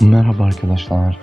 Merhaba arkadaşlar.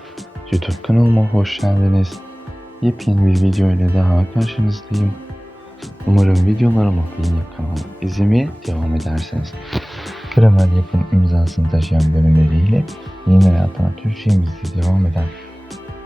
YouTube kanalıma hoş geldiniz. Yepyeni bir video ile daha karşınızdayım. Umarım videolarımı beğenip kanalıma izlemeye devam edersiniz. Kremel yapım imzasını taşıyan bölümleriyle yeni hayatına Türkçemizde devam eden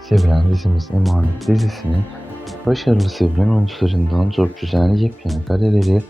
sevilen dizimiz Emanet dizisinin başarılı sevilen oyuncularından çok güzel yepyeni kareleri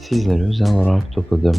sizlere özel olarak topladım.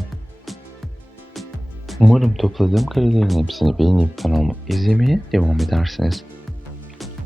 Umarım topladığım karelerin hepsini beğenip kanalımı izlemeye devam edersiniz.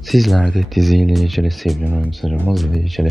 Sizler de diziyle ilgili sevilen oyuncularımızla ilgili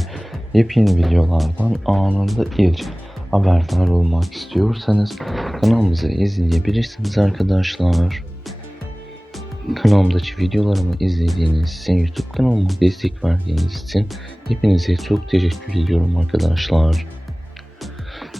yepyeni videolardan anında ilk haberdar olmak istiyorsanız kanalımızı izleyebilirsiniz arkadaşlar. Kanalımdaki videolarımı izlediğiniz için YouTube kanalıma destek verdiğiniz için hepinize çok teşekkür ediyorum arkadaşlar.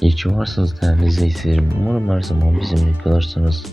İyi ki varsınız değerli izleyicilerim. Umarım her zaman bizimle kalırsınız.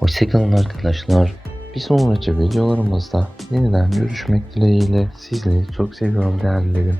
Hoşçakalın arkadaşlar. Bir sonraki videolarımızda yeniden görüşmek dileğiyle sizleri çok seviyorum değerlilerim.